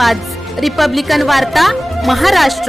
आवाज. रिपब्लिकन वार्ता महाराष्ट्र.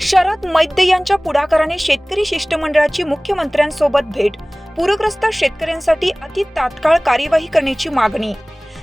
शरद मैद्य यांच्या पुढाकाराने शेतकरी शिष्टमंडळाची मुख्यमंत्र्यांसोबत भेट. पूरग्रस्त शेतकऱ्यांसाठी अति तात्काळ कार्यवाही करण्याची मागणी.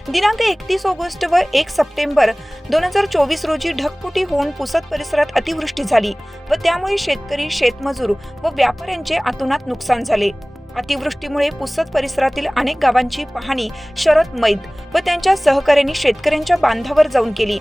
दिनांक एकतीस ऑगस्ट व एक सप्टेंबर दोन हजार चोवीस रोजी ढगफुटी होऊन पुसद परिसरात अतिवृष्टी झाली व त्यामुळे शेतकरी शेतमजूर व व्यापाऱ्यांचे अतोनात नुकसान झाले. अतिवृष्टीमुळे पुसद परिसरातील अनेक गावांची पाहणी शरद मैद व त्यांच्या सहकाऱ्यांनी शेतकऱ्यांच्या बांधावर जाऊन केली.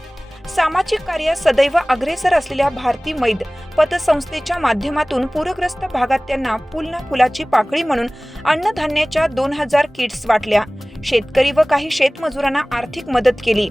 सामाजिक कार्यात सदैव अग्रेसर असलेल्या भारती मैद पतसंस्थेच्या माध्यमातून पूरग्रस्त भागात त्यांना पुलना फुलाची पाकळी म्हणून अन्नधान्याच्या दोन हजार किट्स वाटल्या. शेतकरी व काही शेतमजुरांना आर्थिक मदत केली.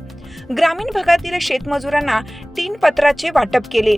ग्रामीण भागातील शेतमजुरांना तीन पत्राचे वाटप केले.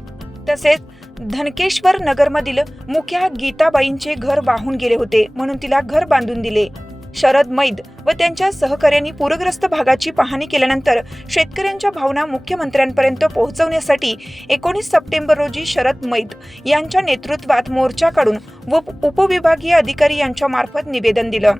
तसेच धनकेश्वर नगरमधील मुख्या गीताबाईंचे घर वाहून गेले होते म्हणून तिला घर बांधून दिले. शरद मैद व त्यांच्या सहकाऱ्यांनी पूरग्रस्त भागाची पाहणी केल्यानंतर शेतकऱ्यांच्या भावना मुख्यमंत्र्यांपर्यंत पोहोचवण्यासाठी एकोणीस सप्टेंबर रोजी शरद मैद यांच्या नेतृत्वात मोर्चा काढून व उपविभागीय अधिकारी यांच्या मार्फत निवेदन दिलं.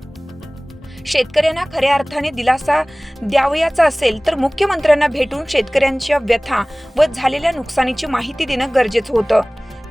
शेतकऱ्यांना खऱ्या अर्थाने दिलासा द्यावयाचा असेल तर मुख्यमंत्र्यांना भेटून शेतकऱ्यांच्या व्यथा व झालेल्या नुकसानीची माहिती देणं गरजेचं होतं.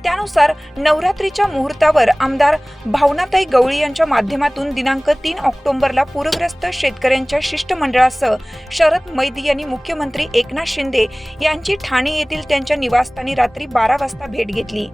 त्यानुसार नवरात्रीच्या मुहूर्तावर आमदार भावनाताई गवळी यांच्या माध्यमातून दिनांक तीन ऑक्टोबरला पूरग्रस्त शेतकऱ्यांच्या शिष्टमंडळासह शरद मैदी यांनी मुख्यमंत्री एकनाथ शिंदे यांची ठाणे येथील त्यांच्या निवासस्थानी रात्री बारा वाजता भेट घेतली.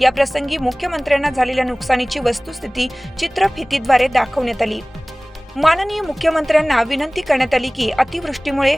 या प्रसंगी मुख्यमंत्र्यांना झालेल्या नुकसानीची वस्तुस्थिती चित्रफितीद्वारे दाखवण्यात आली. माननीय मुख्यमंत्र्यांना विनंती करण्यात आली की अतिवृष्टीमुळे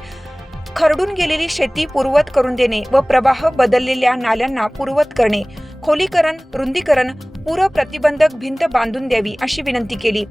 खरडून गेलेली शेती पूर्वत करून देणे व प्रवाह बदललेल्या नाल्यांना पूर्वत करणे खोलीकरण रुंदीकरण पूर प्रतिबंधक भिंत बांधून द्यावी अशी विनंती केली.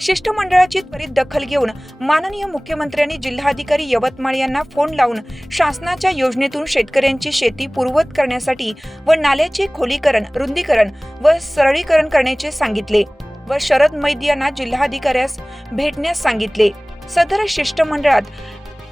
शिष्टमंडळाची त्वरित दखल घेऊन माननीय मुख्यमंत्र्यांनी जिल्हाधिकारी यवतमाळ यांना फोन लावून शासनाच्या योजनेतून शेतकऱ्यांची शेती पूर्वत करण्यासाठी व नाल्याचे खोलीकरण रुंदीकरण व सरळीकरण करण्याचे सांगितले. व शरद मैद यांना जिल्हाधिकाऱ्यास भेटण्यास सांगितले. सदर शिष्टमंडळात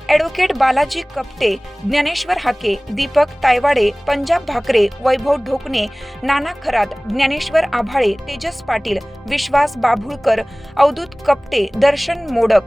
ॲडव्होकेट बालाजी कपटे ज्ञानेश्वर हाके दीपक तायवाडे पंजाब भाकरे वैभव ढोकणे नाना खरात ज्ञानेश्वर आभाळे तेजस पाटील विश्वास बाभुळकर अवधूत कपटे दर्शन मोडक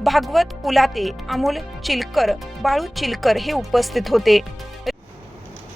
भागवत पुलाते अमोल चिलकर बाळू चिलकर हे उपस्थित होते.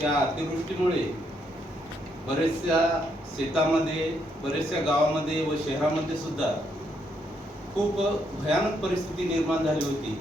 त्या अतिवृष्टीमुळे बरेचशा शेतामध्ये बऱ्याचशा गावामध्ये व शहरामध्ये सुद्धा खूप भयानक परिस्थिती निर्माण झाली होती.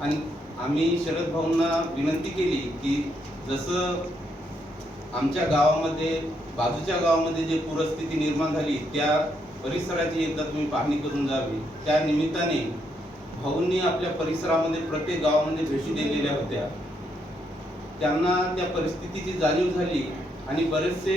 आणि आम्ही शरद भाऊंना विनंती केली की जसं आमच्या गावामध्ये बाजूच्या गावामध्ये जे पूरस्थिती निर्माण झाली त्या परिसराची एकदा तुम्ही पाहणी करून जावी त्या निमित्ताने भाऊंनी आपल्या परिसरामध्ये प्रत्येक गावामध्ये भेटी दिलेल्या होत्या. त्यांना त्या परिस्थितीची जाणीव झाली आणि बरेचसे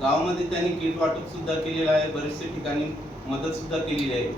गावामध्ये त्यांनी किट वाटप सुद्धा केलेलं आहे बरेचसे ठिकाणी मदत सुद्धा केलेली आहे.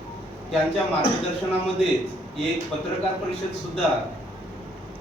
त्यांच्या मार्गदर्शनामध्येच एक पत्रकार परिषद सुद्धा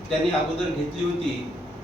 त्यांनी अगोदर घेतली होती.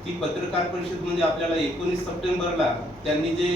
ती पत्रकार परिषद म्हणजे आपल्याला एकोणीस सप्टेंबरला त्यांनी जे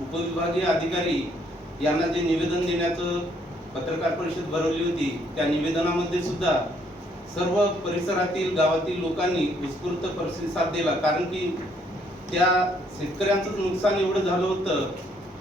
उपविभागीय अधिकारी यांना जे निवेदन देण्याचं पत्रकार परिषद भरवली होती त्या निवेदनामध्ये सुद्धा सर्व परिसरातील गावातील लोकांनी उत्स्फूर्त प्रतिसाद दिला. कारण की त्या शेतकऱ्यांचंच नुकसान एवढं झालं होतं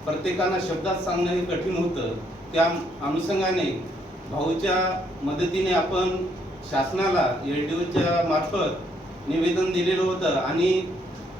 प्रत्येकानं शब्दात सांगणं हे कठीण होतं. त्या अनुषंगाने भाऊच्या मदतीने आपण शासनाला एल डी ओच्या मार्फत निवेदन दिलेलं होतं आणि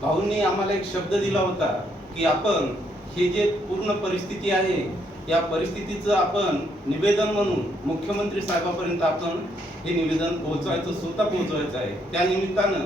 भाऊंनी आम्हाला एक शब्द दिला होता की आपण हे जे पूर्ण परिस्थिती आहे या परिस्थितीचं आपण निवेदन म्हणून मुख्यमंत्री साहेबापर्यंत आपण हे निवेदन पोहोचवायचं स्वतः पोहोचवायचं आहे. त्या निमित्तानं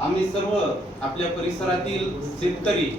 आम्ही सर्व आपल्या परिसरातील शेतकरी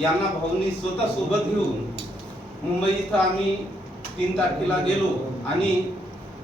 यांना भाऊंनी स्वतः सोबत घेऊन मुंबई इथं आम्ही तीन तारखेला गेलो आणि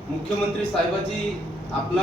मुख्यमंत्री साहेबाची आपला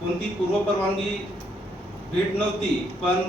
कोणती पूर्वपरवानगी भेट नव्हती पण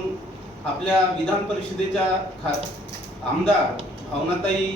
आपल्या विधान परिषदेच्या खा आमदार भावनाताई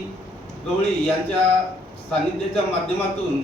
गवळी यांच्या सानिध्याच्या माध्यमातून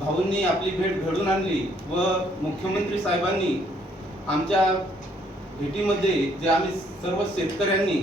भाऊंनी आपली भेट घडून आणली व मुख्यमंत्री साहेबांनी आमच्या भेटीमध्ये जे आम्ही सर्व शेतकऱ्यांनी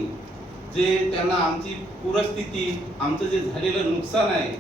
जे त्यांना आमची पूरस्थिती आमचं जे झालेलं नुकसान आहे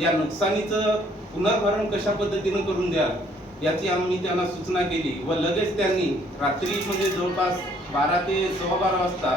या नुकसानीचं पुनर्भरण कशा पद्धतीनं करून द्या याची आम्ही त्यांना सूचना केली व लगेच त्यांनी रात्री म्हणजे जवळपास बारा ते सव्वा बारा वाजता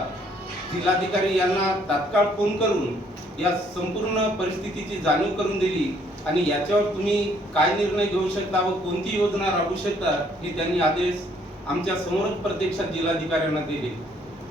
जिल्हाधिकारी यांना तात्काळ फोन करून या संपूर्ण परिस्थितीची जाणीव करून दिली आणि याच्यावर तुम्ही काय निर्णय घेऊ शकता व कोणती योजना राबवू शकता हे त्यांनी आदेश आमच्या समोरच प्रत्यक्षात जिल्हाधिकाऱ्यांना दिले.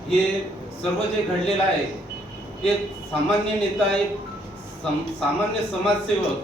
हे सर्व जे घडलेलं आहे ते सामान्य नेता एक सम- सामान्य समाजसेवक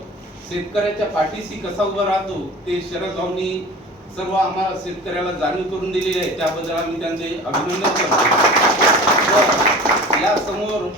शेतकऱ्याच्या पाठीशी कसा उभा राहतो ते शरद भाऊनी सर्व आम्हाला शेतकऱ्याला जाणीव करून दिलेली आहे. त्याबद्दल आम्ही त्यांचे अभिनंदन करतो. या समोर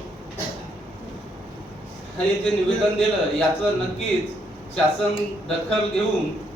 हे जे निवेदन दिलं याचं नक्कीच शासन दखल घेऊन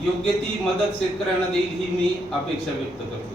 योग्य ती मदत शेतकऱ्यांना देईल ही मी अपेक्षा व्यक्त करतो.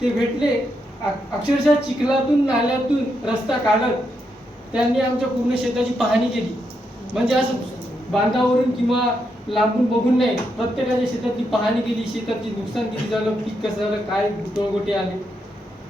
ते भेटले. अक्षरशः चिखलातून नाल्यातून रस्ता काढत त्यांनी आमच्या पूर्ण शेताची पाहणी केली. म्हणजे असं बांधावरून किंवा लांबून बघून नाही प्रत्येकाच्या शेतातली पाहणी केली शेताची नुकसान किती झालं पीक कसं झालं काय गोटे आले.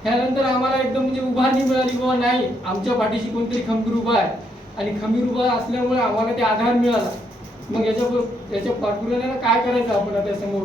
त्यानंतर आम्हाला एकदम म्हणजे उभारणी मिळाली बाबा नाही आमच्या पाठीशी कोणतरी खंबीर उभा आहे. आणि खंबीर उभा असल्यामुळे आम्हाला ते आधार मिळाला. मग याच्या याच्या पाठपुराव्याला काय करायचं आपण आता समोर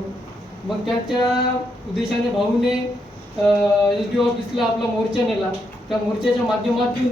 मग त्याच्या उद्देशाने भाऊने एस डी ऑफिसला आपला मोर्चा नेला. त्या मोर्चाच्या माध्यमातून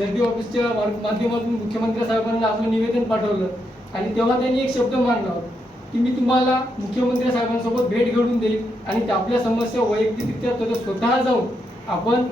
एस डी ऑफिसच्या मा- माध्यमातून मुख्यमंत्री साहेबांना आपलं निवेदन पाठवलं. आणि तेव्हा त्यांनी एक शब्द मांडला होता की मी तुम्हाला मुख्यमंत्री साहेबांसोबत भेट घडून देईल आणि त्या आपल्या समस्या वैयक्तिकरित्या तर स्वतः जाऊन आपण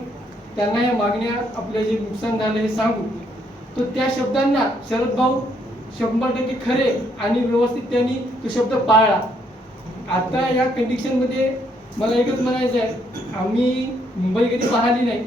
त्यांना या मागण्या आपल्या जे नुकसान झालं हे सांगू. तर त्या शब्दांना शरद भाऊ शंभर टक्के खरे आणि व्यवस्थित त्यांनी तो शब्द पाळला. आता या कंडिशनमध्ये मला एकच म्हणायचं आहे. आम्ही मुंबई कधी पाहिली नाही.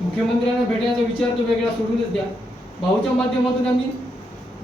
मुख्यमंत्र्यांना भेटण्याचा विचार तो वेगळा सोडूनच द्या. भाऊच्या माध्यमातून आम्ही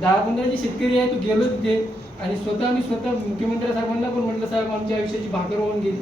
दहा पंधरा जे शेतकरी आहे तो गेलो तिथे. आणि स्वतः मी स्वतः मुख्यमंत्री साहेबांना पण म्हटलं साहेब आमच्या आयुष्याची भाकर होऊन गेली.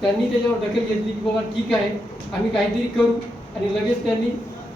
त्यांनी त्याच्यावर दखल घेतली की बाबा ठीक आहे आम्ही काहीतरी करू. आणि लगेच त्यांनी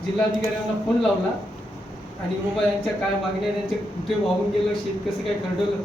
जिल्हाधिकाऱ्यांना फोन लावला. आणि बाबा यांच्या काय मागण्या त्यांचे कुठे वाहून गेलं शेत कसं काय खरडलं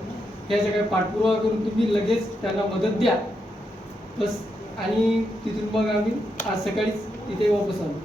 याचा काय पाठपुरावा करून तुम्ही लगेच त्यांना मदत द्या. बस. आणि तिथून मग आम्ही आज सकाळीच तिथे वापस आलो.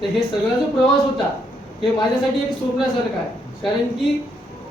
तर हे सगळा जो प्रवास होता हे माझ्यासाठी एक स्वप्नासारखं आहे. कारण की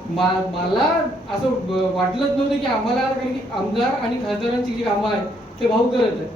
मा मला असं ब- वाटलंच नव्हतं की आम्हाला कारण की आमदार आणि खासदारांची जी कामं आहेत ते भाऊ करत आहेत.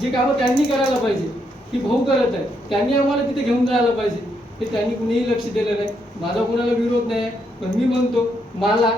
जी कामं त्यांनी करायला पाहिजे ती भाऊ करत आहेत. त्यांनी आम्हाला तिथे घेऊन जायला पाहिजे. ते त्यांनी कुणीही लक्ष दिलं नाही. माझा कोणाला विरोध नाही. पण मी म्हणतो मला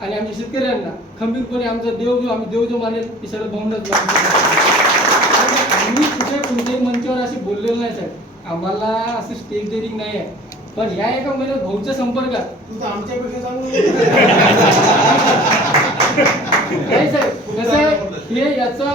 आणि आमच्या शेतकऱ्यांना खंबीरपणे आमचा देव जो आम्ही देव जो मानेल ते शरद मानतो. आम्ही कुठे कोणत्याही मंचावर असे बोललेलो नाही साहेब. आम्हाला असं स्टेज डेअरिंग नाही आहे. पण या एका महिन्यात भाऊच्या संपर्कात. आमच्यापेक्षा नाही साहेब. कसं आहे हे याचा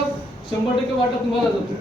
शंभर टक्के वाटा तुम्हाला जातो.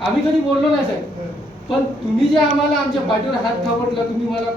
आम्ही कधी बोललो नाही साहेब. पण तुम्ही जे आम्हाला आमच्या पाठीवर हात थापटला तुम्ही मला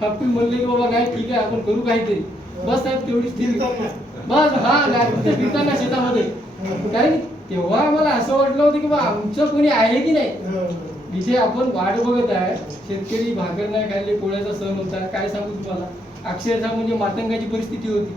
थापटून म्हणले की बाबा नाही ठीक आहे आपण करू काहीतरी. बस साहेब तेवढीच ठीक. बस हा नाही फिरताना शेतामध्ये. कारण तेव्हा आम्हाला असं वाटलं होतं की बा आमचं कोणी आहे की नाही? इथे आपण वाट बघत आहे. शेतकरी भाकर नाही खाल्ले पोळ्याचा सण होता. काय सांगू तुम्हाला? अक्षरशः म्हणजे मातंगाची परिस्थिती होती.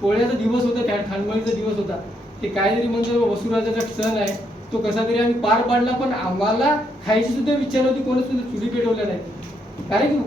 पोळ्याचा दिवस होता त्या ठाणबळीचा दिवस होता. ते काहीतरी म्हणजे वसुराजाचा सण आहे. तो कसा तरी आम्ही पार पाडला पण आम्हाला खायची सुद्धा विचार नव्हती कोणी सुद्धा चुली पेटवल्या नाही कारण की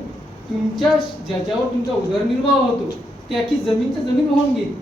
तुमच्या ज्याच्यावर तुमचा उदरनिर्वाह होतो त्याची अख्खी जमीनच्या जमीन होऊन गेली.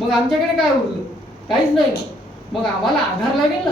मग आमच्याकडे काय उरलं? काहीच नाही ना. मग आम्हाला आधार लागेल ना?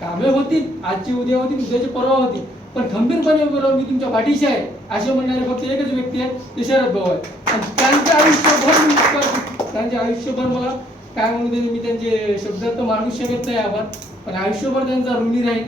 कामे होतील आजची उद्या होतील उद्याची परवा होती पण खंबीरपणे उभं राहून मी तुमच्या पाठीशी आहे असे म्हणणारे फक्त एकच व्यक्ती आहे ते शरद भाऊ आहे आणि त्यांचं आयुष्यभर त्यांचे आयुष्यभर मला काय म्हणू दे मी त्यांचे शब्दात तर मांडू शकत नाही आपण पण आयुष्यभर त्यांचा ऋणी राहील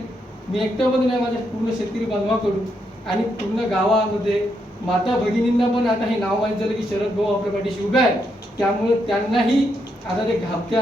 मी एकट्यामध्ये नाही माझ्या पूर्ण शेतकरी बांधवाकडून. आणि पूर्ण गावामध्ये माता भगिनींना पण आता हे नाव माहीत झालं की शरद भाऊ आपल्या पाठीशी उभे आहे त्यामुळे त्यांनाही आता ते घाबत्या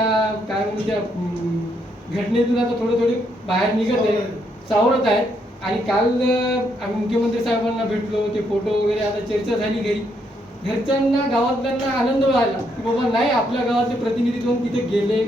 काय म्हणू त्या घटनेतून आता थोडे थोडे बाहेर निघत आहे सावरत आहेत. आणि काल आम्ही मुख्यमंत्री साहेबांना भेटलो ते फोटो वगैरे आता चर्चा झाली घरी. घरच्यांना गावातल्यांना आनंद व्हायला की बाबा नाही आपल्या गावातले प्रतिनिधी जाऊन तिथे गेले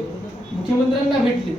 मुख्यमंत्र्यांना भेटले.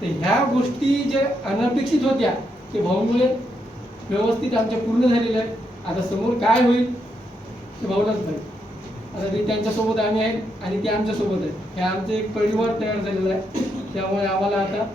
तर ह्या गोष्टी ज्या अनपेक्षित होत्या ते भाऊमुळे व्यवस्थित आमच्या पूर्ण झालेल्या आहेत. आता समोर काय होईल ते भाऊलाच नाही आता ते त्यांच्यासोबत आम्ही आहे आणि ते आमच्यासोबत आहे. हे आमचं एक परिवार तयार झालेला आहे. त्यामुळे आम्हाला आता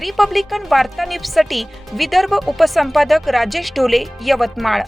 रिपब्लिकन वार्ता न्यूजसाठी विदर्भ उपसंपादक राजेश ढोले यवतमाळ.